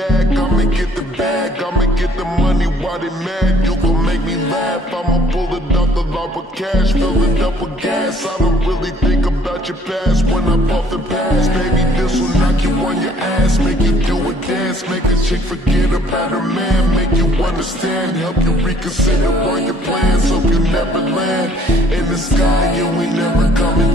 bag, I'ma get the bag, I'ma get the money while they mad. You gon' make me laugh, I'ma pull it out the lot with cash, fill it up with gas. I don't really think about your past when I puff and pass. Baby, this will knock you on your ass, make you do a dance, make a chick forget about her man, make you understand, help you reconsider all your plans, hope you never land in the sky you ain't never coming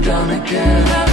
down again.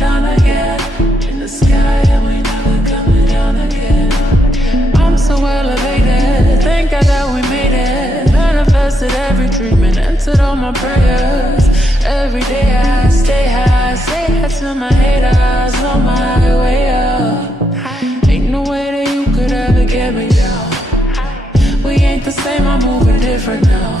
Answered all my prayers. Every day I stay high, say hi to my haters on my way up. Ain't no way that you could ever get me down. We ain't the same, I'm moving different now.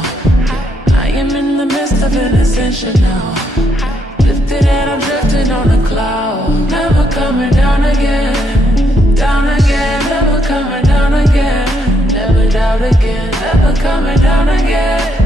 I am in the midst of an ascension now. Lifted and I'm drifting on a cloud. Never coming down again. Down again, never coming down again. Never doubt again, never coming down again.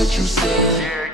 what you said.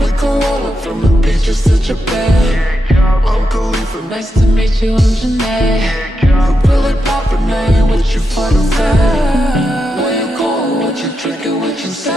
We can roll up from the beaches to Japan. I'm Khalifa, nice to meet you, I'm Jhene. You really poppin', I ain't with you for the ride Where you going, what you drinking, what you say?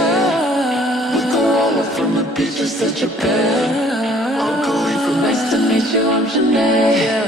We can roll up from the beaches to Japan. I'm Khalifa, nice to meet you, I'm Jhene.